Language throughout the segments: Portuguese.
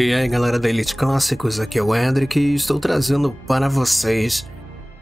E aí galera da Elite Clássicos, aqui é o Edric e estou trazendo para vocês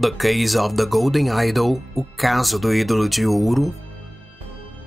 The Case of the Golden Idol, o caso do ídolo de ouro.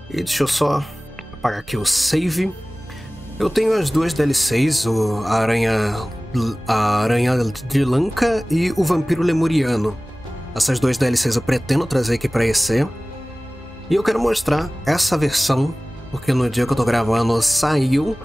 E deixa eu só apagar aqui o save. Eu tenho as duas DLCs, o Aranha, a Aranha de Lanka e o Vampiro Lemuriano. Essas duas DLCs eu pretendo trazer aqui para EC. E eu quero mostrar essa versão, porque no dia que eu tô gravando saiu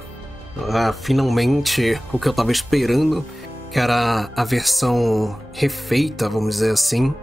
ah, finalmente o que eu tava esperando, que era a versão refeita, vamos dizer assim,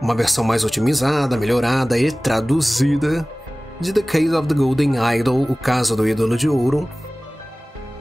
uma versão mais otimizada, melhorada e traduzida de The Case of the Golden Idol, o caso do ídolo de ouro.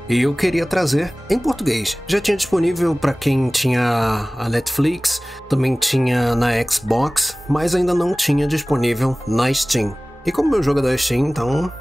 E eu queria trazer em português. Já tinha disponível para quem tinha a Netflix, também tinha na Xbox, mas ainda não tinha disponível na Steam. E como meu jogo é da Steam, então.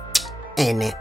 É, né?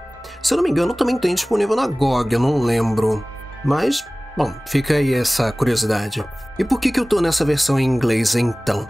Se eu não me engano, também tem disponível na GOG, eu não lembro. Mas, bom, fica aí essa curiosidade. E por que, que eu tô nessa versão em inglês então?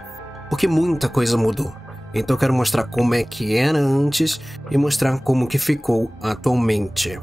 Porque muita coisa mudou. Então eu quero mostrar como é que era antes e mostrar como que ficou atualmente.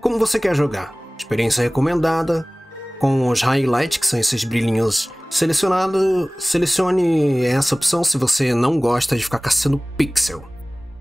Como você quer jogar? Experiência recomendada, com os highlights, que são esses brilhinhos selecionados, selecione essa opção se você não gosta de ficar caçando pixel.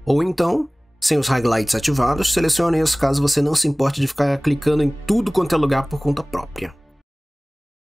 Ou então, sem os highlights ativados, selecione isso caso você não se importe de ficar clicando em tudo quanto é lugar por conta própria.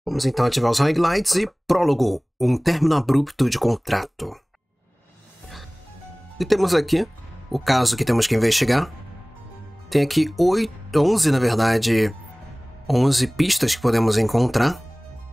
Vamos então ativar os highlights e prólogo, um término abrupto de contrato. E temos aqui o caso que temos que investigar. Tem aqui 8, 11, na verdade, 11 pistas que podemos encontrar.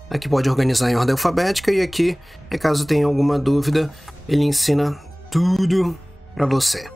Aqui pode organizar em ordem alfabética e aqui, é caso tenha alguma dúvida, ele ensina tudo para você.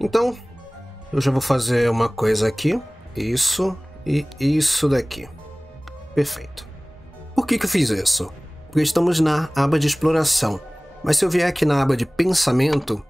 Então, eu já vou fazer uma coisa aqui. Isso e isso daqui. Perfeito. Por que, que eu fiz isso? Porque estamos na aba de exploração. Mas se eu vier aqui na aba de pensamento,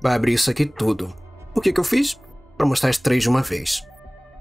vai abrir isso aqui tudo. Por que, que eu fiz? Para mostrar as três de uma vez.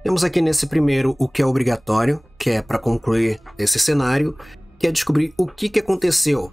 Temos aqui nesse primeiro o que é obrigatório, que é para concluir esse cenário, que é descobrir o que, que aconteceu.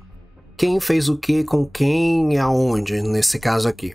Quem fez o que com quem e aonde, nesse caso aqui.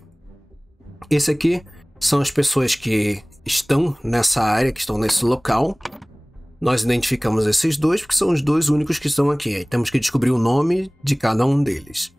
Esse aqui são as pessoas que estão nessa área, que estão nesse local. Nós identificamos esses dois porque são os dois únicos que estão aqui. Aí temos que descobrir o nome de cada um deles.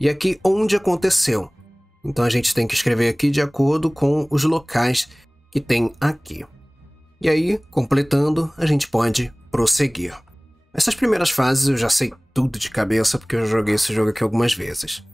E aqui onde aconteceu. Então a gente tem que escrever aqui de acordo com os locais que tem aqui. E aí, completando, a gente pode prosseguir. Essas primeiras fases eu já sei tudo de cabeça porque eu joguei esse jogo aqui algumas vezes.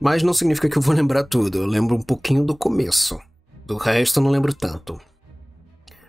Mas não significa que eu vou lembrar tudo, eu lembro um pouquinho do começo. Do resto não lembro tanto.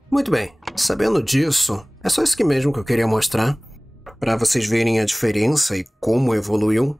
Muito bem, sabendo disso, é só isso aqui mesmo que eu queria mostrar, para vocês verem a diferença e como evoluiu.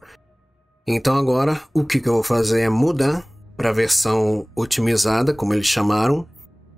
Então agora, o que, que eu vou fazer é mudar para a versão otimizada, como eles chamaram,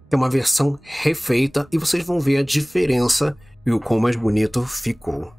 que é uma versão refeita, e vocês vão ver a diferença e o quão mais bonito ficou.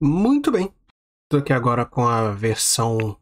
Muito bem. Estou aqui agora com a versão.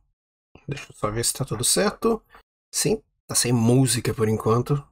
Deixa eu só ver se está tudo certo. Sim, tá sem música por enquanto.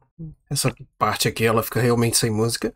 Essa parte aqui ela fica realmente sem música.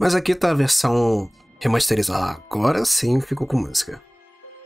Mas aqui tá a versão remasterizada. Agora sim ficou com música.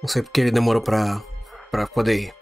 Não sei porque ele demorou para poder ir.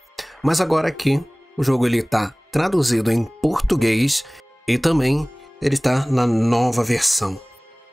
Mas agora aqui o jogo ele tá traduzido em português e também ele está na nova versão.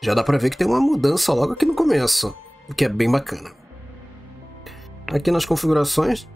Já dá para ver que tem uma mudança logo aqui no começo o que é bem bacana. Aqui nas configurações,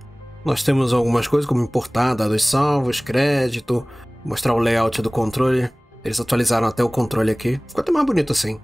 nós temos algumas coisas como importar dados salvos, crédito, mostrar o layout do controle. Eles atualizaram até o controle aqui, ficou até mais bonito assim.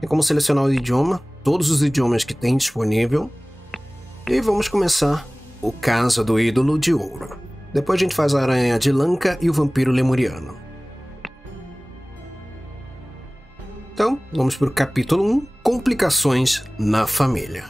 Tem como selecionar o idioma, todos os idiomas que tem disponível. E vamos começar o caso do ídolo de ouro. Depois a gente faz a aranha de Lanka e o vampiro lemuriano. Então, vamos para o capítulo 1, Complicações na Família.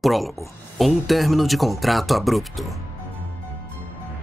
Prólogo. Um término de contrato abrupto.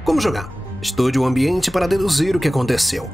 Como jogar? Estude o ambiente para deduzir o que aconteceu.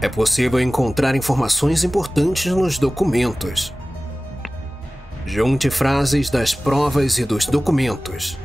É possível encontrar informações importantes nos documentos. Junte frases das provas e dos documentos.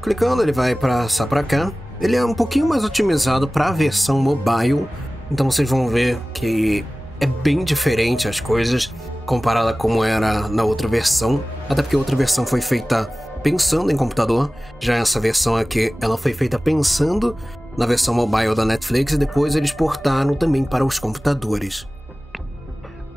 Clicando, ele vai passar para cá. Ele é um pouquinho mais otimizado para a versão mobile, então vocês vão ver que é bem diferente as coisas comparada como era na outra versão, até porque a outra versão foi feita pensando em computador. Já essa versão aqui, ela foi feita pensando na versão mobile da Netflix e depois eles portaram também para os computadores.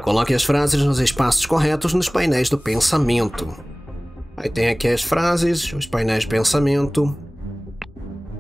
Coloque as frases nos espaços corretos nos painéis do pensamento. Aí tem aqui as frases, os painéis de pensamento.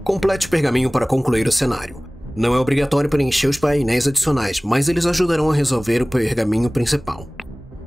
Complete o pergaminho para concluir o cenário. Não é obrigatório preencher os painéis adicionais, mas eles ajudarão a resolver o pergaminho principal.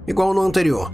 Igual no anterior.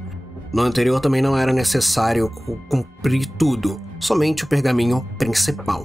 No anterior também não era necessário cumprir tudo, somente o pergaminho principal.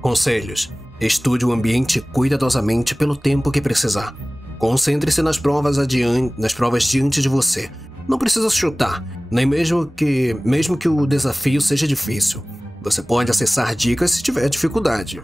Conselhos: estude o ambiente cuidadosamente pelo tempo que precisar. Concentre-se nas provas adiante, nas provas diante de você. Não precisa chutar, nem mesmo que mesmo que o desafio seja difícil. Você pode acessar dicas se tiver dificuldade.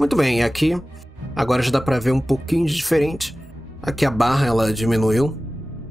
Muito bem, aqui agora já dá para ver um pouquinho de diferente. Aqui a barra ela diminuiu.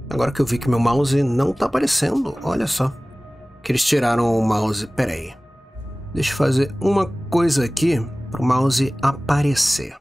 Agora que eu vi que meu mouse não tá aparecendo, olha só. Que eles tiraram o mouse. Pera aí. Deixa eu fazer uma coisa aqui para o mouse aparecer.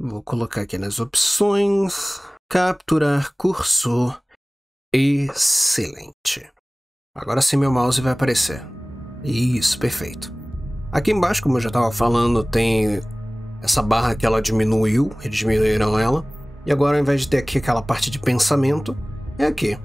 Vou colocar aqui nas opções, capturar cursor, excelente. Agora sim meu mouse vai aparecer. Isso, perfeito. Aqui embaixo, como eu já estava falando, tem essa barra que ela diminuiu, eles diminuíram ela. E agora, ao invés de ter aqui aquela parte de pensamento, é aqui.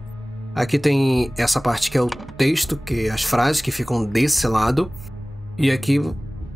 Aqui tem essa parte que é o texto, que é as frases que ficam desse lado. E aqui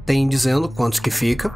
tem dizendo quantos que fica.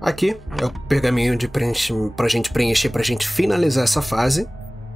Aqui é o pergaminho de preenche, pra gente preencher, pra gente finalizar essa fase.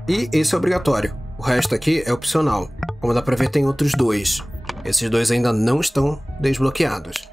E esse é obrigatório. O resto aqui é opcional. Como dá pra ver, tem outros dois. Esses dois ainda não estão desbloqueados.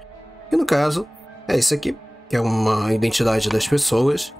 E no caso, é esse aqui, que é uma identidade das pessoas.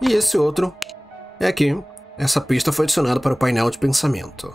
E esse outro é aqui. Essa pista foi adicionada para o painel de pensamento.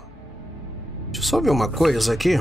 Deixa eu só ver uma coisa aqui.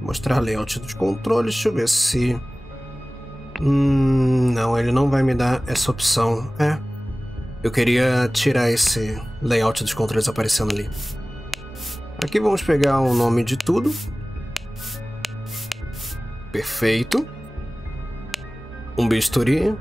Mostrar layout dos controles. Deixa eu ver se Hum, não, ele não vai me dar essa opção. É. Eu queria tirar esse layout dos controles aparecendo ali. Aqui vamos pegar o nome de tudo. Perfeito. Um bisturi.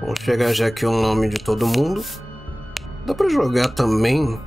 Vamos pegar já aqui o nome de todo mundo. Dá pra jogar também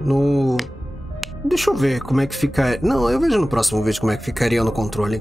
no... Deixa eu ver como é que fica... Não, eu vejo no próximo vídeo como é que ficaria no controle.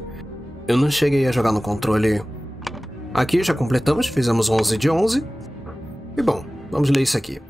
Eu não cheguei a jogar no controle. Aqui já completamos, fizemos 11 de 11. E bom, vamos ler isso aqui.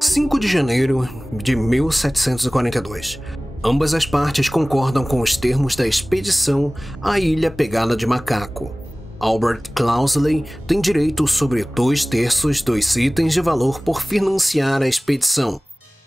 5 de janeiro de 1742. Ambas as partes concordam com os termos da expedição à Ilha Pegada de Macaco. Albert Clousley tem direito sobre dois terços dos itens de valor por financiar a expedição.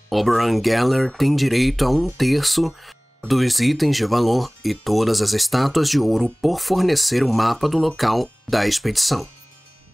Oberon Geller tem direito a um terço dos itens de valor e todas as estátuas de ouro por fornecer o mapa do local da expedição.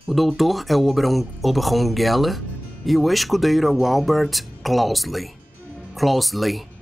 O doutor é o Oberon, Oberon Geller e o escudeiro é o Albert Clousley. Clousley.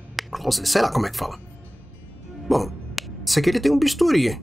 Sei lá como é que fala. Bom, esse aqui ele tem um bisturi.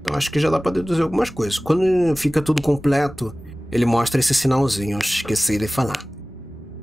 Então acho que já dá para deduzir algumas coisas. Quando fica tudo completo, ele mostra esse sinalzinho. Esqueci de falar.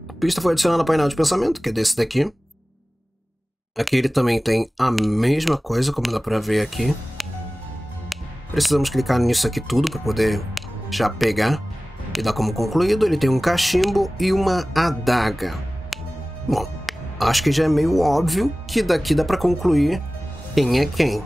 A pista foi adicionada ao painel de pensamento, que é desse daqui. Aqui ele também tem a mesma coisa, como dá pra ver aqui. Precisamos clicar nisso aqui tudo para poder já pegar e dar como concluído. Ele tem um cachimbo e uma adaga. Bom, acho que já é meio óbvio que daqui dá para concluir quem é quem.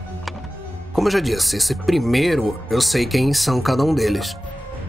Como eu já disse, esse primeiro eu sei quem são cada um deles,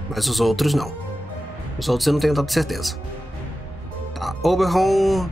mas os outros não. Os outros eu não tenho tanta certeza. Tá, Oberon,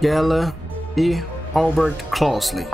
Geller, e Albert Closley.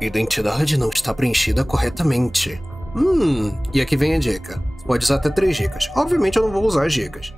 Identidade não está preenchida corretamente. Hum, e aqui vem a dica. Pode usar até três dicas. Obviamente eu não vou usar as dicas.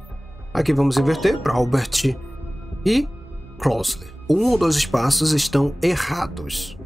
Aqui vamos inverter para Albert e Closley. Um ou dois espaços estão errados.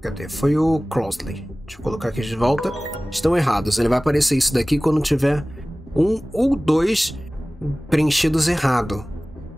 Cadê? Foi o Closley. Deixa eu colocar aqui de volta. Estão errados. Ele vai aparecer isso daqui quando tiver um ou dois preenchidos errado.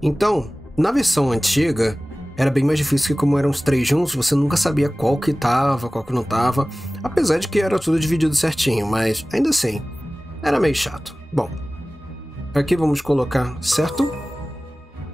Então, na versão antiga, era bem mais difícil que como eram os três juntos, você nunca sabia qual que tava, qual que não tava, apesar de que era tudo dividido certinho, mas ainda assim, era meio chato. Bom, aqui vamos colocar certo.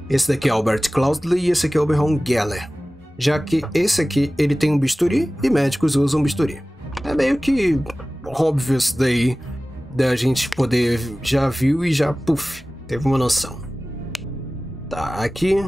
Esse daqui é Albert Cloudley e esse aqui é Oberon Geller. Já que esse aqui, ele tem um bisturi e médicos usam bisturi. É meio que óbvio isso daí, da gente poder já viu e já, puf, teve uma noção. Tá, aqui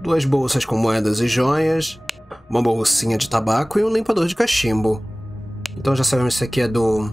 duas bolsas com moedas e joias, uma bolsinha de tabaco e um limpador de cachimbo. Então já sabemos que esse aqui é do,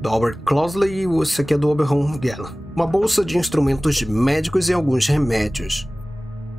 do Albert Closley e esse aqui é do Oberon Gela. Uma bolsa de instrumentos médicos e alguns remédios.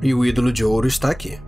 E o ídolo de ouro está aqui.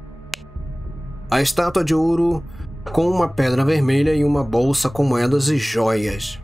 A estátua de ouro com uma pedra vermelha e uma bolsa com moedas e joias.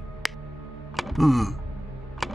Hum.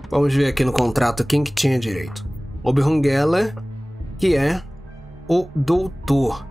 Vamos ver aqui no contrato quem que tinha direito. Oberon que é o doutor.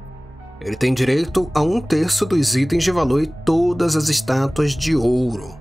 Ele tem direito a um terço dos itens de valor e todas as estátuas de ouro.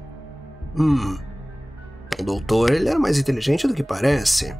Hum. O doutor ele era mais inteligente do que parece.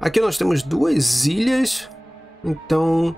Aqui nós temos duas ilhas. Então,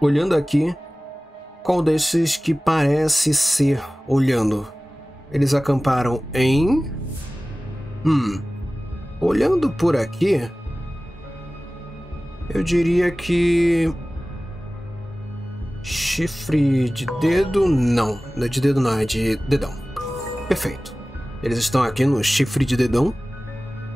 olhando aqui, qual desses que parece ser olhando? Eles acamparam em. Hum. Olhando por aqui, eu diria que. Chifre de dedo? Não, não é de dedo, não, é de dedão. Perfeito. Eles estão aqui no chifre de dedão.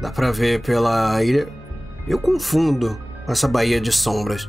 Dá pra ver pela ilha. Eu confundo essa Baía de Sombras.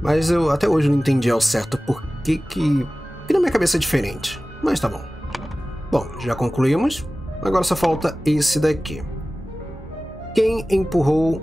Mas eu até hoje não entendi ao certo por que que... que na minha cabeça é diferente. Mas tá bom. Bom, já concluímos. Agora só falta esse daqui. Quem empurrou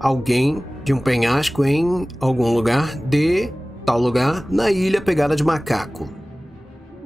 alguém de um penhasco em algum lugar de tal lugar na ilha pegada de macaco?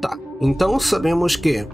Tá, então sabemos que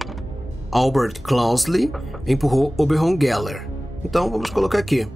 Albert Clousley empurrou Oberon Geller. Então vamos colocar aqui.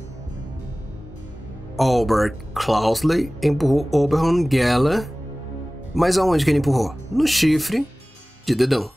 Albert Clousley empurrou Oberon Geller. Mas aonde que ele empurrou? No chifre de dedão.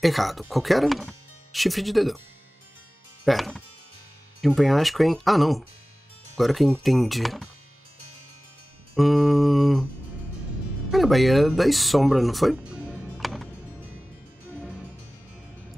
Errado. Qualquer chifre de dedão. Pera. De um penhasco em... Ah, não. Agora que entendi. Hum... Era a Baía das Sombras, não foi?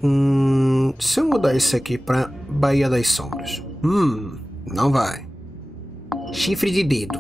Hum, se eu mudar isso aqui para Baía das Sombras. Hum, não vai. Chifre de dedo.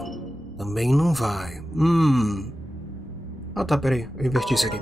Também não vai. Hum. Ah tá, peraí. Eu inverti isso aqui.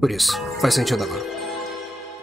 Por isso, faz sentido agora.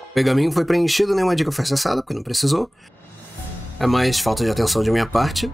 O pergaminho foi preenchido, nenhuma dica foi acessada, porque não precisou. É mais falta de atenção de minha parte.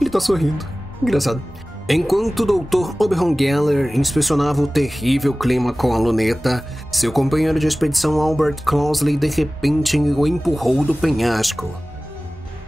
Ele tá sorrindo. Engraçado. Enquanto o Dr. Oberon Geller inspecionava o terrível clima com a luneta, seu companheiro de expedição Albert Closley de repente o empurrou do penhasco.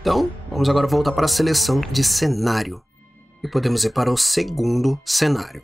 Então, vamos agora voltar para a seleção de cenário. E podemos ir para o segundo cenário.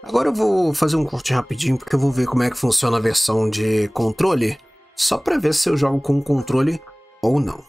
Agora eu vou fazer um corte rapidinho porque eu vou ver como é que funciona a versão de controle, só para ver se eu jogo com controle ou não.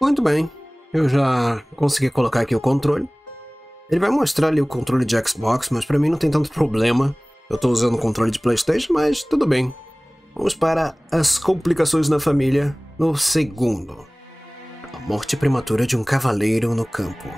Muito bem, eu já consegui colocar aqui o controle. Ele vai mostrar ali o controle de Xbox, mas para mim não tem tanto problema. Eu estou usando o controle de Playstation, mas tudo bem. Vamos para as complicações na família no segundo. A morte prematura de um cavaleiro no campo.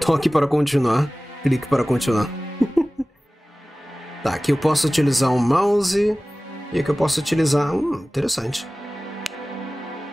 Toque para continuar, clique para continuar. tá, aqui eu posso utilizar um mouse e aqui eu posso utilizar... Hum, interessante.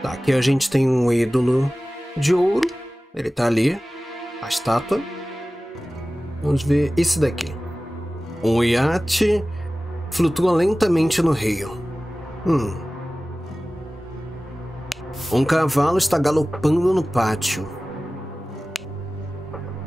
Tá, aqui a gente tem um ídolo de ouro. Ele tá ali, a estátua. Vamos ver esse daqui. Um iate flutua lentamente no rio. Hum. Um cavalo está galopando no pátio.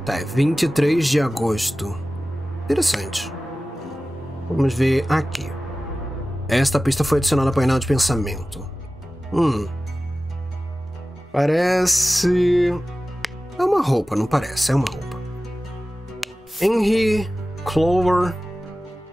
Tá, é 23 de agosto. Interessante. Vamos ver aqui. Esta pista foi adicionada ao painel de pensamento. Hum. Parece. É uma roupa, não parece? É uma roupa. Henry Clover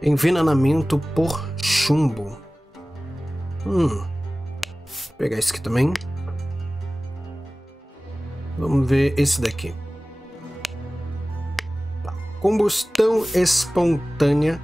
Envenenamento por chumbo. Hum. Vou pegar esse aqui também. Vamos ver esse daqui. Tá. Combustão espontânea.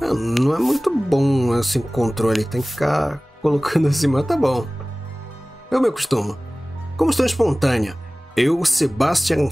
Ah, não é muito bom o controle. Tem que ficar colocando assim, mas tá bom. Eu me acostumo. Combustão espontânea eu, Sebastian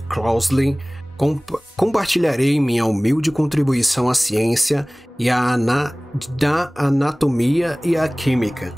comp compartilharei minha humilde contribuição à ciência e à ana da anatomia e à química.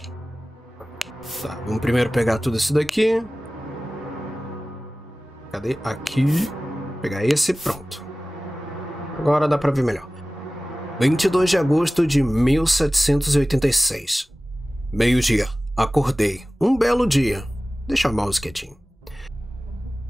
Tá, vamos primeiro pegar tudo isso daqui. Cadê? Aqui. Pegar esse, pronto. Agora dá pra ver melhor. 22 de agosto de 1786. Meio-dia. Acordei. Um belo dia. Deixa o mouse quietinho.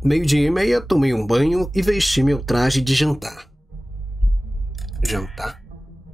Meio-dia e meia, tomei um banho e vesti meu traje de jantar. Jantar?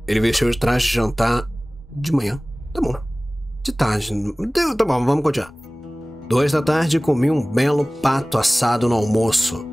Ele vestiu o traje de jantar de manhã. Tá bom. De tarde. Tá bom, vamos continuar. Duas da tarde, comi um belo pato assado no almoço.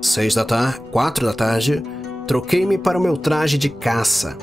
Seis da tarde, quatro da tarde, troquei-me para o meu traje de caça.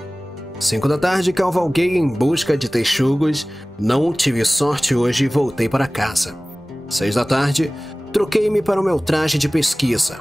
Cinco da tarde, cavalguei em busca de texugos. Não tive sorte hoje e voltei para casa. Seis da tarde, troquei-me para o meu traje de pesquisa.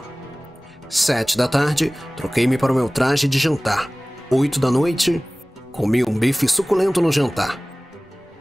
Sete da tarde, troquei-me para o meu traje de jantar. Oito da noite, comi um bife suculento no jantar.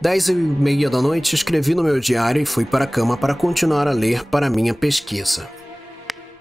Dez e meia da noite, escrevi no meu diário e fui para a cama para continuar a ler para minha pesquisa.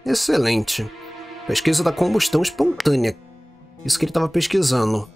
Excelente. Pesquisa da combustão espontânea. Isso que ele estava pesquisando.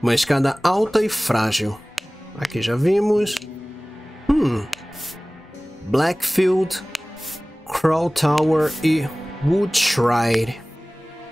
Uma escada alta e frágil. Aqui já vimos. Hum. Blackfield, Crawl Tower e Wood Shrine.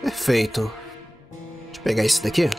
Perfeito. Deixa eu pegar esse daqui.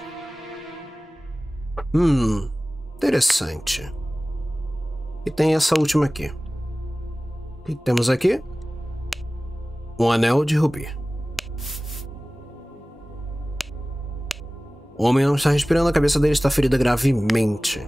Hum, interessante. E tem essa última aqui. O que temos aqui? Um anel de rubi. O homem não está respirando, a cabeça dele está ferida gravemente.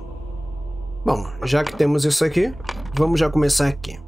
Bom, já que temos isso aqui, vamos já começar aqui.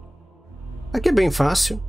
Aqui é bem fácil.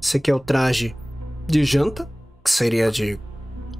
Esse aqui é o traje de janta, que seria de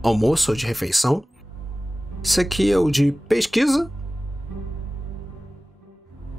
almoço ou de refeição. Esse aqui é o de pesquisa.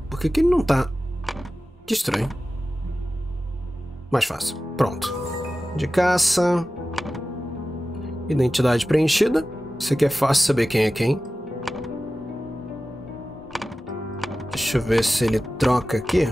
Por que, que ele não tá? Que estranho. Mais fácil. Pronto. De caça. Identidade preenchida. Isso aqui é fácil saber quem é quem. Deixa eu ver se ele troca aqui.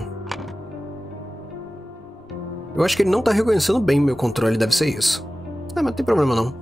Eu acho que ele não tá reconhecendo bem meu controle, deve ser isso. Ah, mas não tem problema não.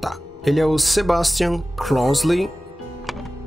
Tá. Ele é o Sebastian Closley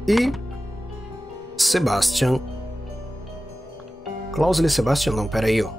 e Sebastian Closley Sebastian, não, peraí, ó.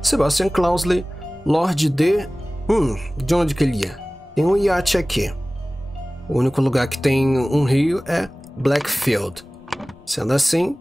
Sebastian Closley, Lord de... Hum, de onde que ele ia? Tem um iate aqui. O único lugar que tem um rio é Blackfield. Sendo assim,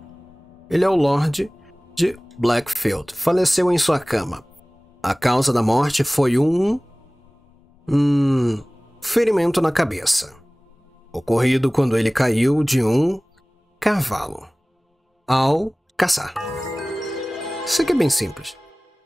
ele é o Lord de Blackfield. Faleceu em sua cama. A causa da morte foi um. um ferimento na cabeça. Ocorrido quando ele caiu de um cavalo ao caçar. Isso aqui é bem simples.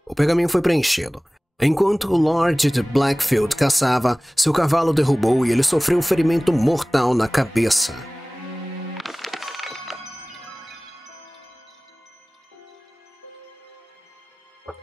O pergaminho foi preenchido. Enquanto o Lord de Blackfield caçava, seu cavalo derrubou e ele sofreu um ferimento mortal na cabeça.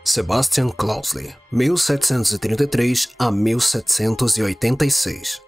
Sebastian Clousley, 1733 a 1786.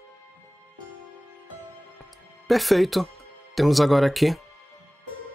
Perfeito. Temos agora aqui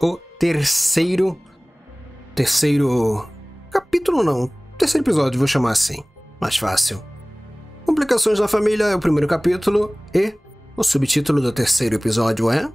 o terceiro. Terceiro. Capítulo não. Terceiro episódio, vou chamar assim. Mais fácil. Complicações da família é o primeiro capítulo e o subtítulo do terceiro episódio é.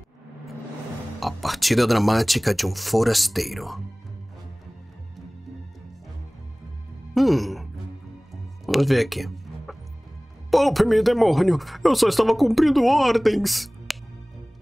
A partida dramática de um forasteiro. Hum. Vamos ver aqui. Poupe-me, demônio! Eu só estava cumprindo ordens!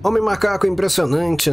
Homem macaco impressionante.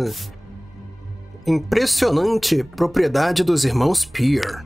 Impressionante propriedade dos irmãos Peer.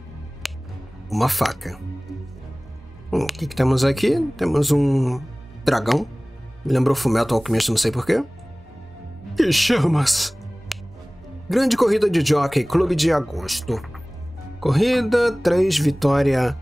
Uma faca. Hum, o que, que temos aqui? Temos um dragão. Me lembrou Fumeto Alquimista, não sei porquê. Que chamas! Grande corrida de jockey, clube de agosto. Corrida, 3, vitória.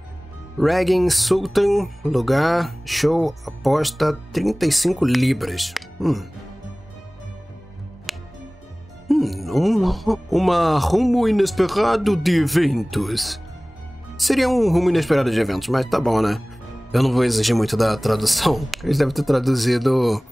Ragging Sultan, lugar, show, aposta, 35 libras. Hum. Hum, um, uma rumo inesperado de eventos. Seria um rumo inesperado de eventos, mas tá bom, né? Eu não vou exigir muito da tradução. Eles devem ter traduzido.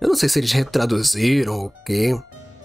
Eu não sei se eles retraduziram ou o quê.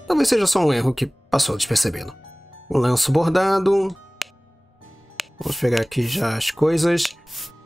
Talvez seja só um erro que passou despercebendo. Um lenço bordado, Vamos pegar aqui já as coisas.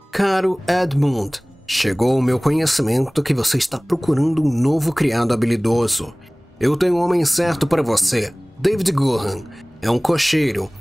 Caro Edmund, chegou o meu conhecimento que você está procurando um novo criado habilidoso. Eu tenho um homem certo para você. David Gohan é um cocheiro.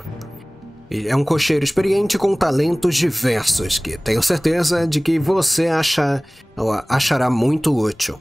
É um cocheiro experiente com talentos diversos que tenho certeza de que você acha, achará muito útil.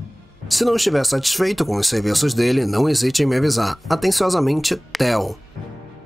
Se não estiver satisfeito com os serviços dele, não hesite em me avisar. Atenciosamente, Tel.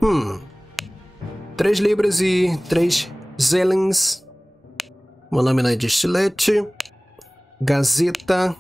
Hum. 3 libras e 3 zelens. Uma lâmina de estilete. Gazeta.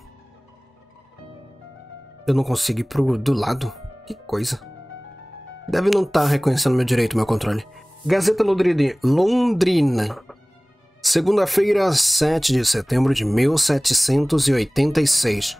Eu não consigo ir pro do lado. Que coisa. Deve não estar tá reconhecendo meu direito, meu controle. Gazeta Londrina. Segunda-feira, 7 de setembro de 1786.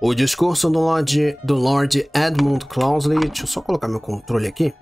O discurso do Lord, do Lord Edmund Clousley. Deixa eu só colocar meu controle aqui.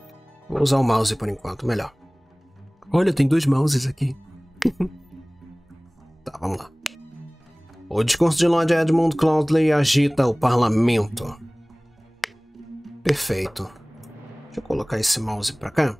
Vou usar o mouse por enquanto, melhor. Olha, tem dois mouses aqui. tá, vamos lá. O discurso de Lord Edmund Clousley agita o parlamento. Perfeito. Deixa eu colocar esse mouse pra cá.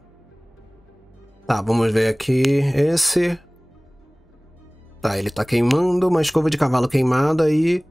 Tá, vamos ver aqui. Esse. Tá, ele tá queimando uma escova de cavalo queimada e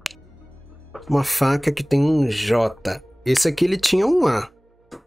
uma faca que tem um J. Esse aqui ele tinha um A.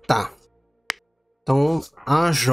Tá. Então, AJ.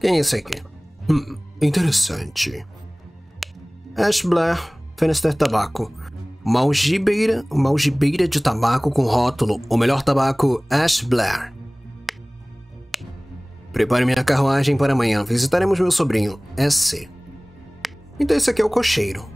Quem é esse aqui? Hum, interessante. Ash Blair, Fenester Tabaco. Uma algibeira, uma algibeira de tabaco com rótulo. O melhor tabaco Ash Blair. Prepare minha carruagem para amanhã. Visitaremos meu sobrinho, SC. Então esse aqui é o cocheiro.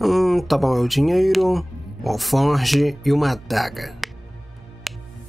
Hum, tá bom, é o dinheiro, um alforge e uma adaga.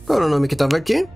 Qual era o nome que tava aqui?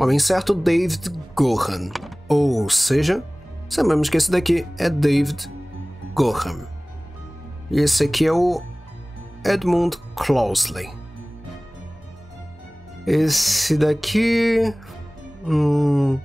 Homem certo, David Gohan. Ou seja, sabemos que esse daqui é David Gohan. E esse aqui é o Edmund Closley. Esse daqui. Hum.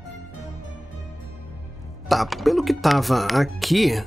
Tá, pelo que tava aqui,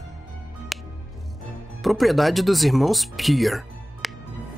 propriedade dos irmãos Peer.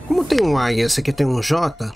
Como tem um A e esse aqui tem um J,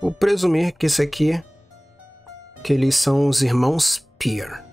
vou presumir que esse aqui que eles são os irmãos Peer.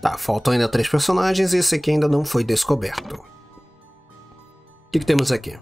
Tá, faltam ainda três personagens e esse aqui ainda não foi descoberto. O que, que temos aqui?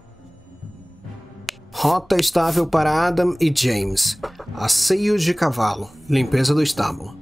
Rota estável para Adam e James. Asseios de cavalo. Limpeza do estábulo.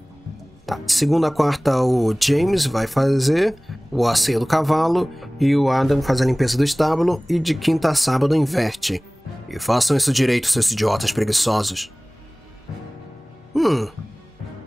Tá, segunda a quarta o James vai fazer o asseio do cavalo e o Adam faz a limpeza do estábulo e de quinta a sábado inverte. E façam isso direito, seus idiotas preguiçosos. Hum.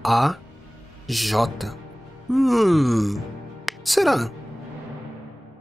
A. J. Hum. Será?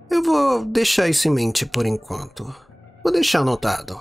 Eu vou deixar isso em mente por enquanto. Vou deixar anotado.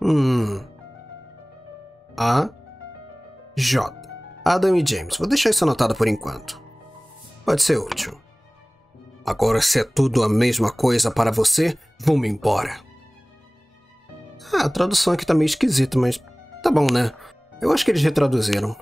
Hum. A. J. Adam e James. Vou deixar isso anotado por enquanto. Pode ser útil. Agora, se é tudo a mesma coisa para você, vamos embora. Ah, a tradução aqui tá meio esquisita, mas tá bom, né? Eu acho que eles retraduziram.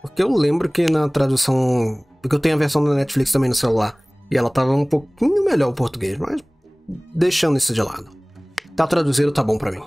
Porque eu lembro que na tradução. Porque eu tenho a versão da Netflix também no celular. E ela tava um pouquinho melhor o português, mas deixando isso de lado. Tá traduzido, tá bom para mim.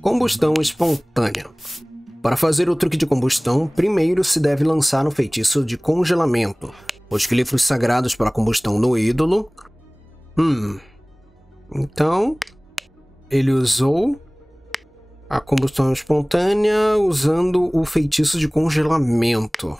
Combustão espontânea. Para fazer o truque de combustão, primeiro se deve lançar um feitiço de congelamento. Os glifos sagrados para combustão no ídolo. Hum. Então, ele usou a combustão espontânea usando o feitiço de congelamento.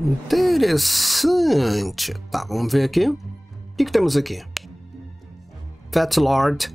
Interessante. Tá, vamos ver aqui. O que, que temos aqui? Fat Lord.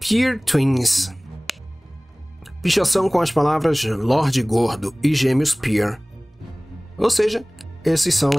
Peer Twins. Pichação com as palavras Lorde Gordo e Gêmeos Peer. Ou seja, esses são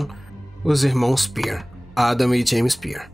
os irmãos Peer, Adam e James Peer.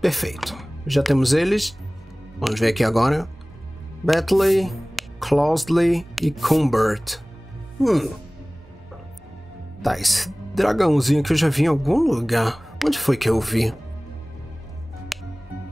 Perfeito. Já temos eles. Vamos ver aqui agora. Batley, Closley e Cumbert. Hum. Tá, esse dragãozinho que eu já vi em algum lugar. Onde foi que eu vi?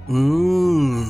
Hum.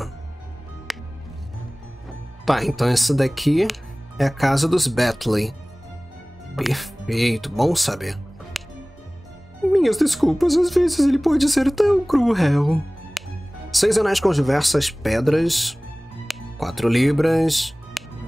Tá, então essa daqui é a casa dos Batley. Perfeito, bom saber. Minhas desculpas, às vezes ele pode ser tão cruel. Seis anéis com diversas pedras, quatro libras,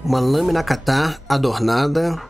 uma lâmina catar adornada,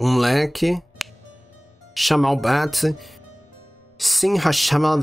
um leque, Shamalbat, Hashamal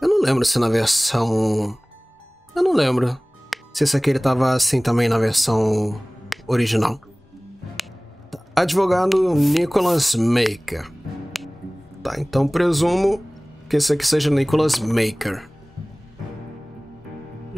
Eu não lembro se na versão. Eu não lembro se esse aqui ele tava assim também na versão original. Advogado Nicholas Maker. Tá, então presumo que esse aqui seja Nicholas Maker.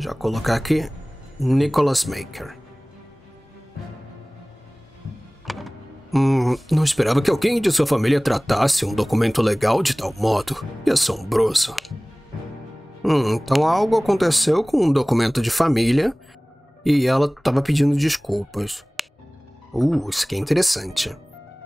Já colocar aqui Nicholas Maker. Hum, não esperava que alguém de sua família tratasse um documento legal de tal modo. Que assombroso. Hum, então algo aconteceu com um documento de família e ela estava pedindo desculpas. Uh, isso aqui é interessante.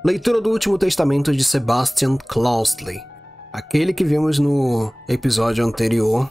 Leitura do Último Testamento de Sebastian Cloustley, aquele que vimos no episódio anterior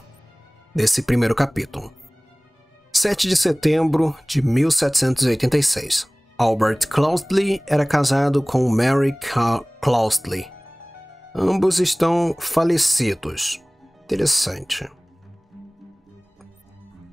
desse primeiro capítulo. 7 de setembro de 1786. Albert Cloustley era casado com Mary Cloustley. Ambos estão falecidos. Interessante.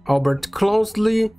Albert Cloustley,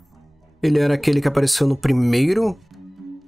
ele era aquele que apareceu no primeiro.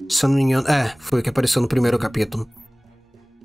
Se eu não me engano. É, foi o que apareceu no primeiro capítulo.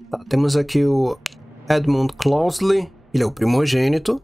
Tá, temos aqui o Edmund Cloustley, ele é o primogênito.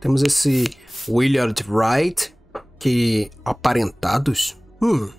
Temos esse Willard Wright, que aparentados. Hum,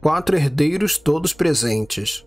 quatro herdeiros todos presentes.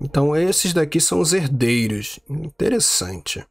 Então esses daqui são os herdeiros. Interessante.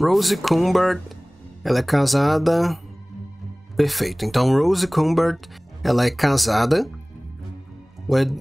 Rose Cumbert, ela é casada. Perfeito. Então Rose Cumbert, ela é casada.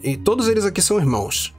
E todos eles aqui são irmãos.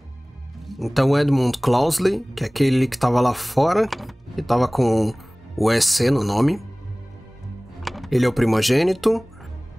Então Edmund Clousley, que é aquele que estava lá fora, que estava com o EC no nome. Ele é o primogênito.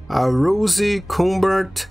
A Rose Cumbert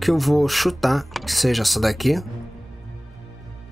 que eu vou chutar que seja essa daqui.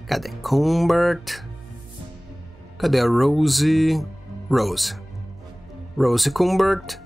Cadê? Cumbert. Cadê a Rose? Rose. Rose Cumbert.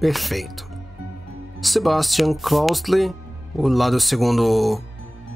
Perfeito. Sebastian Cloustley, o lá do segundo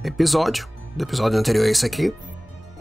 episódio, do episódio anterior a esse aqui,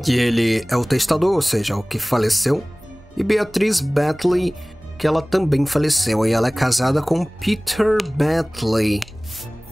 que ele é o testador, ou seja, o que faleceu. E Beatriz Batley, que ela também faleceu, e ela é casada com Peter Batley.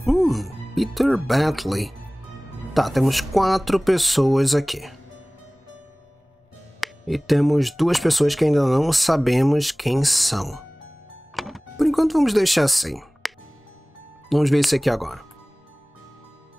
Hum, Peter Bentley. Tá, temos quatro pessoas aqui. E temos duas pessoas que ainda não sabemos quem são. Por enquanto vamos deixar assim. Vamos ver esse aqui agora.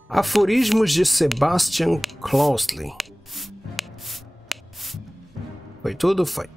Aforismos de Sebastian Cloustley. Foi tudo? Foi.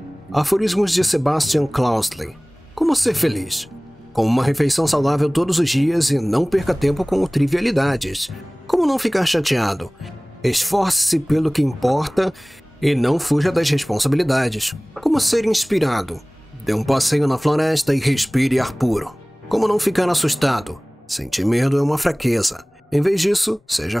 Aforismos de Sebastian Cloustley. Como ser feliz? Como uma refeição saudável todos os dias e não perca tempo com trivialidades. Como não ficar chateado? Esforce-se pelo que importa e não fuja das responsabilidades. Como ser inspirado? Dê um passeio na floresta e respire ar puro. Como não ficar assustado? Sentir medo é uma fraqueza. Em vez disso, seja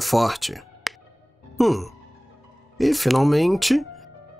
forte. Hum. E finalmente,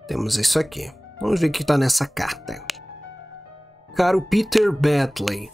temos isso aqui. Vamos ver o que está nessa carta. Caro Peter Batley,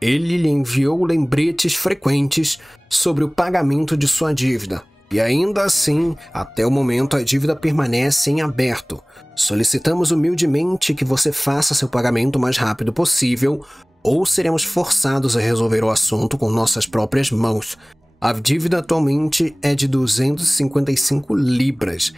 ele lhe enviou lembretes frequentes sobre o pagamento de sua dívida. E ainda assim, até o momento a dívida permanece em aberto. Solicitamos humildemente que você faça seu pagamento o mais rápido possível, ou seremos forçados a resolver o assunto com nossas próprias mãos. A dívida atualmente é de 255 libras.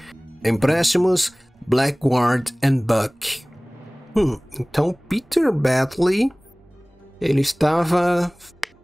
Empréstimos Blackguard and Buck. Hum, então Peter Batley ele estava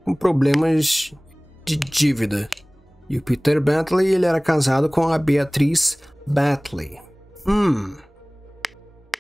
com problemas de dívida. E o Peter Batley ele era casado com a Beatriz Batley. Hum.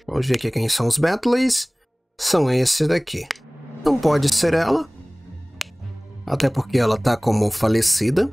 Vamos ver aqui quem são os Batleys. São esses daqui. Não pode ser ela. Até porque ela tá como falecida.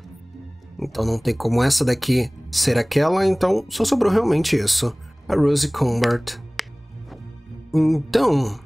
Então não tem como essa daqui ser aquela. Então só sobrou realmente isso. A Rosie Cumbert. Então,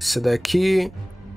esse daqui,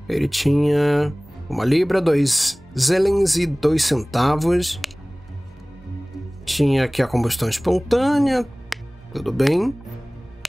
ele tinha uma libra, dois zelens e dois centavos. Tinha aqui a combustão espontânea, tudo bem.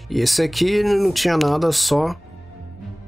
E esse aqui não tinha nada, só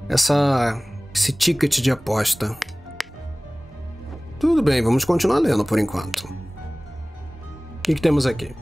essa esse ticket de aposta. Tudo bem, vamos continuar lendo por enquanto. O que, que temos aqui?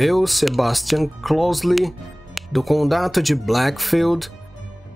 Eu, Sebastian Closley, do Condado de Blackfield,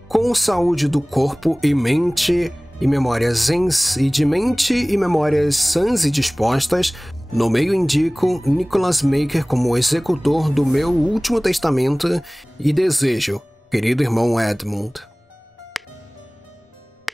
com saúde do corpo e mente e memórias ens e de mente e memórias sãs e dispostas, no meio indico Nicholas Maker como executor do meu último testamento e desejo, querido irmão Edmund.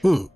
Hum.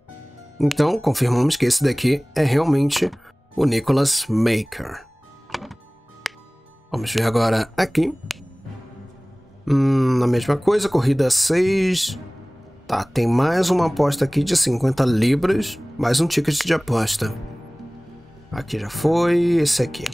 Então, confirmamos que esse daqui é realmente o Nicholas Maker. Vamos ver agora aqui. Hum, a mesma coisa, corrida 6. Tá, tem mais uma aposta aqui de 50 libras, mais um ticket de aposta. Aqui já foi, esse aqui.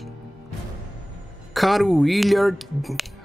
Caro Willard,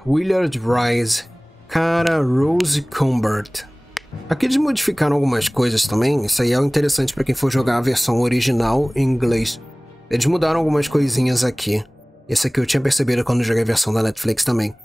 Willard Rise, cara Rose Combert. Aqui eles modificaram algumas coisas também, isso aí é interessante para quem for jogar a versão original em inglês. Eles mudaram algumas coisinhas aqui. Esse aqui eu tinha percebido quando joguei a versão da Netflix também.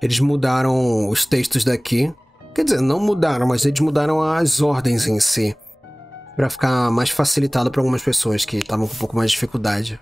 Eles mudaram os textos daqui. Quer dizer, não mudaram, mas eles mudaram as ordens em si. Para ficar mais facilitado para algumas pessoas que estavam com um pouco mais de dificuldade.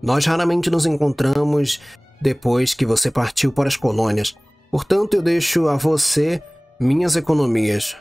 Nós raramente nos encontramos depois que você partiu para as colônias. Portanto, eu deixo a você minhas economias.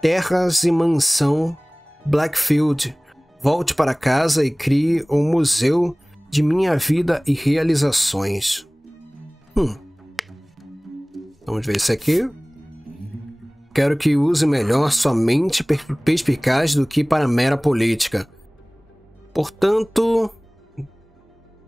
Terras e mansão Blackfield. Volte para casa e crie um museu de minha vida e realizações. Hum. Vamos ver isso aqui. Quero que use melhor sua mente perspicaz do que para mera política. Portanto,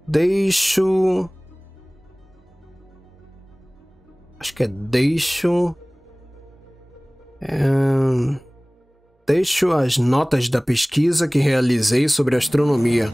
deixo. Acho que é deixo. É... Deixo as notas da pesquisa que realizei sobre astronomia.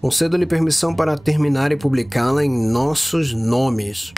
Concedo-lhe permissão para terminar e publicá-la em nossos nomes.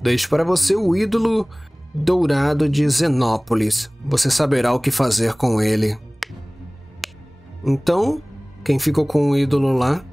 Deixo para você o ídolo dourado de Zenópolis. Você saberá o que fazer com ele. Então, quem ficou com o ídolo lá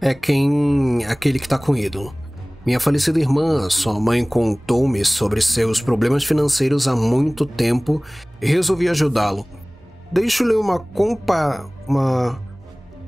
é quem. aquele que está com o ídolo. Minha falecida irmã, sua mãe, contou-me sobre seus problemas financeiros há muito tempo e resolvi ajudá-lo. Deixo-lhe uma compa. uma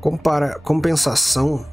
compara, compensação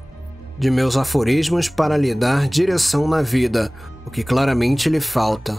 de meus aforismos para lhe dar direção na vida, o que claramente lhe falta.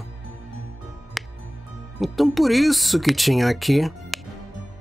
Então por isso que tinha aqui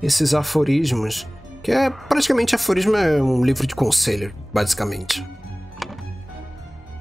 esses aforismos, que é praticamente aforismo é um livro de conselho, basicamente.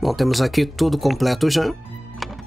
Bom, temos aqui tudo completo já.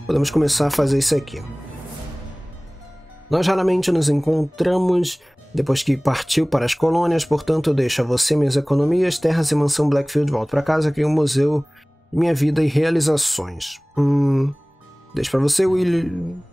Podemos começar a fazer isso aqui. Nós raramente nos encontramos depois que partiu para as colônias, portanto, eu deixo a você minhas economias, terras e mansão Blackfield. Volto para casa, crio um museu, minha vida e realizações. Hum, deixo para você o,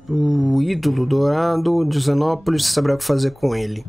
o, ídolo dourado de Zenópolis, saberá o que fazer com ele.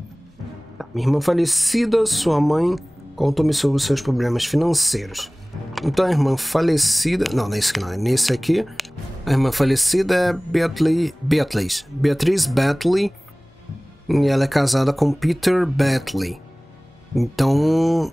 Tá, minha irmã falecida, sua mãe, contou-me sobre os seus problemas financeiros. Então a irmã falecida. Não, não é esse aqui não, é nesse aqui. A irmã falecida é Beatriz, Beatriz, Beatriz Batley e ela é casada com Peter Batley. Então,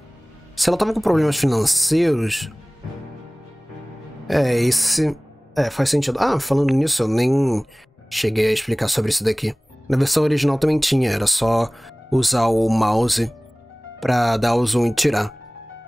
se ela tava com problemas financeiros. É, esse. É, faz sentido. Ah, falando nisso, eu nem cheguei a explicar sobre isso daqui. Na versão original também tinha, era só usar o mouse para dar o zoom e tirar.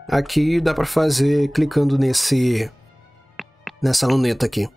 Aqui dá para fazer clicando nesse nessa luneta aqui.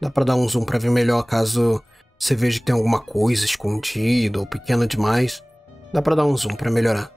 Dá para dar um zoom para ver melhor caso você veja que tem alguma coisa escondida ou pequena demais, dá para dar um zoom para melhorar.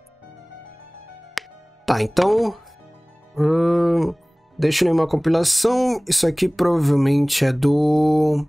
Tá, então. Hum, deixa eu uma compilação. Isso aqui provavelmente é do.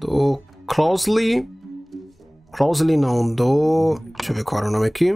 Do Closley. Closley não, do. Deixa eu ver qual era o nome aqui.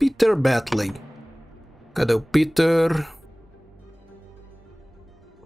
Peter Batley. Cadê o Peter?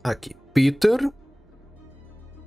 Aqui. Peter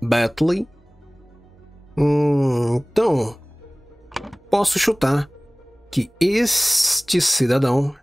Batley Hum, então, posso chutar que este cidadão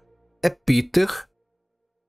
é Peter.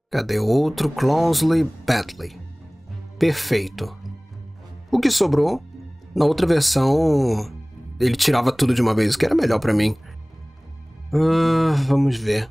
Cadê o outro? Closley Batley. Perfeito. O que sobrou? Na outra versão, ele tirava tudo de uma vez, o que era melhor para mim. Uh, vamos ver.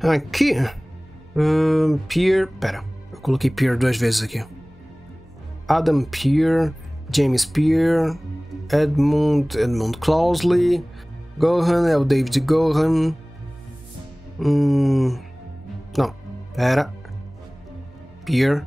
Aqui. Uh, Pierre. Pera, eu coloquei Pierre duas vezes aqui. Adam Pierre. James Peer, Edmund, Edmund Closley, Gohan é o David Gohan. Hum, não, pera. Peer,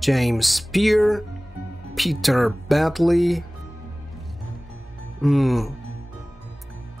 James Peer, Peter Batley. Hum.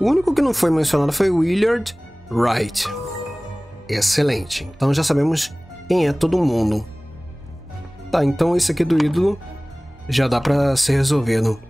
O único que não foi mencionado foi Willard Wright. Excelente. Então já sabemos quem é todo mundo. Tá, então esse aqui do ídolo já dá para ser resolvido.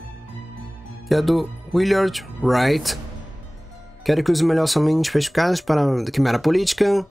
Que é do Willard Wright. Quero que use melhor somente pescados para quimera política.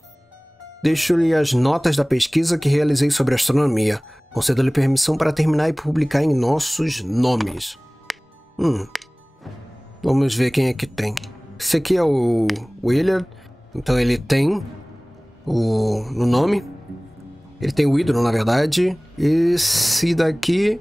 Deixo-lhe as notas da pesquisa que realizei sobre astronomia. Concedo-lhe permissão para terminar e publicar em nossos nomes. Hum. Vamos ver quem é que tem. Esse aqui é o Willard. Então ele tem o no nome. Ele tem o ídolo, na verdade. Esse daqui.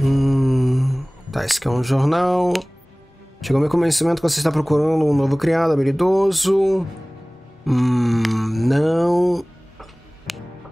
Hum, tá, esse aqui é um jornal. Chegou meu conhecimento que você está procurando um novo criado, habilidoso. Hum, não.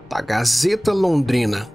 Tá, Gazeta Londrina.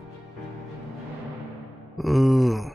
Hum.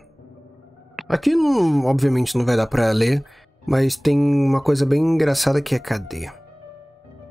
Aqui, não, obviamente, não vai dar pra ler, mas tem uma coisa bem engraçada que é cadê?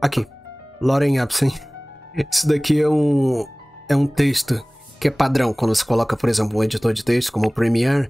Aqui. Lauren Epstein. Isso daqui é um, é um texto que é padrão. Quando você coloca, por exemplo, um editor de texto como o Premiere,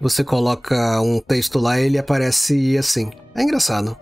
você coloca um texto lá e ele aparece assim. É engraçado.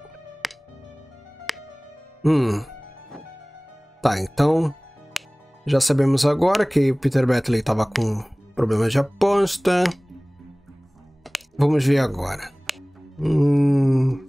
Hum. Tá, então. Já sabemos agora que o Peter Batley estava com problema de aposta. Vamos ver agora. Hum...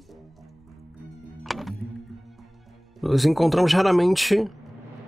Nos encontramos raramente.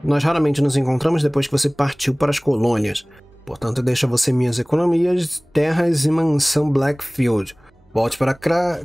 Nós raramente nos encontramos depois que você partiu para as colônias. Portanto, deixa você minhas economias, terras e mansão Blackfield. Volte para,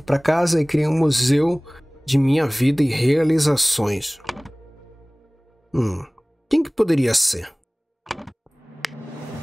para casa e crie um museu de minha vida e realizações. Hum, quem que poderia ser?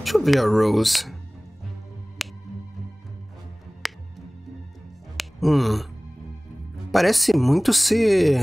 Deixa eu ver a Rose. Hum. Parece muito ser.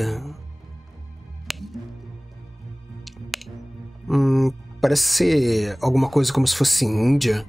Hum, parece ser alguma coisa como se fosse Índia.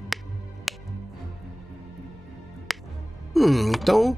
Hum, então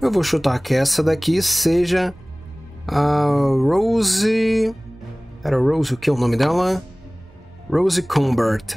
eu vou chutar que essa daqui seja a Rose. Era Rose, o que é o nome dela? Rose Combert.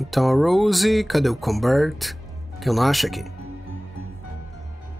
Então a Rose, cadê o Combert? Que eu não acho aqui.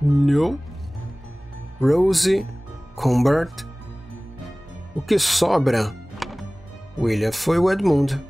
No. Rose Combert. O que sobra, William, foi o Edmund.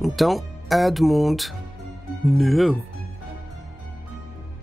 Então, Edmund. Não.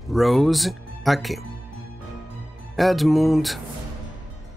Rose aqui. Edmund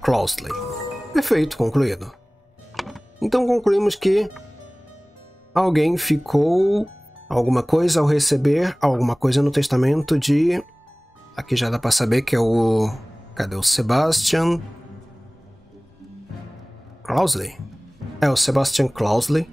Closely. Perfeito, concluído. Então concluímos que alguém ficou alguma coisa ao receber alguma coisa no testamento de Aqui já dá para saber que é o. Cadê o Sebastian? Clausley? É o Sebastian Clausley.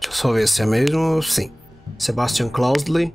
Deixa eu só ver se é mesmo. Sim. Sebastian Clausley.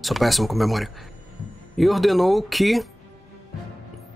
Sou péssimo com memória. E ordenou que.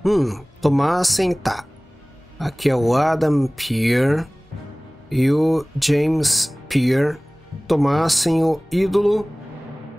Hum, tomassem. Tá. Aqui é o Adam Peer e o James Peer tomassem o ídolo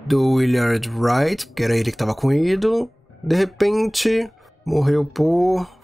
do Willard Wright, que era ele que estava com o ídolo. De repente, morreu por.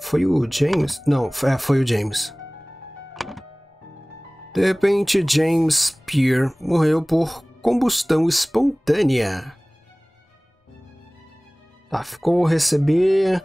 Foi o James? Não, é, foi o James. De repente, James Peer morreu por combustão espontânea. Tá, ficou receber.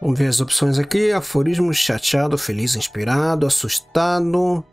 Vamos ver as opções aqui: aforismo chateado, feliz, inspirado, assustado.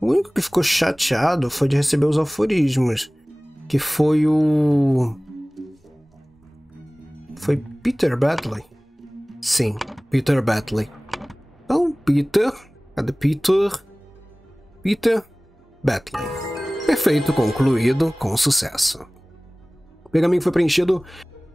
O único que ficou chateado foi de receber os aforismos, que foi o. Foi Peter Batley? Sim, Peter Batley. Então, Peter. Cadê Peter? Peter Batley. Perfeito, concluído com sucesso. O pergaminho foi preenchido.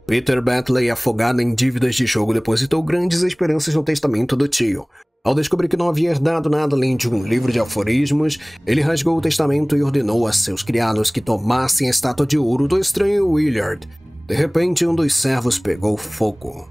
Peter Batley, afogado em dívidas de jogo, depositou grandes esperanças no testamento do tio. Ao descobrir que não havia herdado nada além de um livro de aforismos, ele rasgou o testamento e ordenou a seus criados que tomassem a estátua de ouro do estranho Willard. De repente, um dos servos pegou fogo.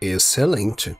Excelente.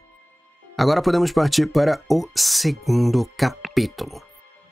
Agora podemos partir para o segundo capítulo: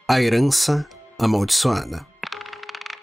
A Herança Amaldiçoada.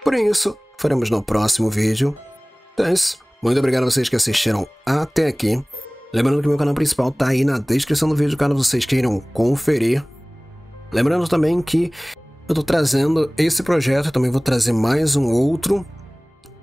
Porém, isso faremos no próximo vídeo. Então, muito obrigado a vocês que assistiram até aqui. Lembrando que meu canal principal tá aí na descrição do vídeo caso vocês queiram conferir. Lembrando também que eu tô trazendo esse projeto, eu também vou trazer mais um outro,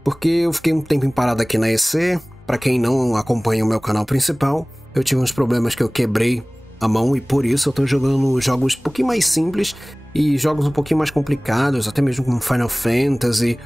porque eu fiquei um tempo parado aqui na EC. Para quem não acompanha o meu canal principal, eu tive uns problemas que eu quebrei a mão e por isso eu tô jogando jogos um pouquinho mais simples e jogos um pouquinho mais complicados, até mesmo como Final Fantasy,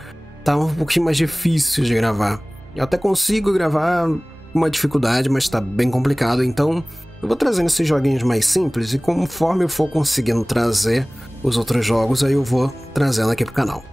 tá um pouquinho mais difícil de gravar. Eu até consigo gravar uma dificuldade, mas tá bem complicado, então eu vou trazendo esses joguinhos mais simples e conforme eu for conseguindo trazer os outros jogos, aí eu vou trazendo aqui pro canal.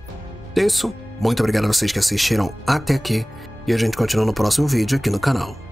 É isso, muito obrigado a vocês que assistiram até aqui e a gente continua no próximo vídeo aqui no canal.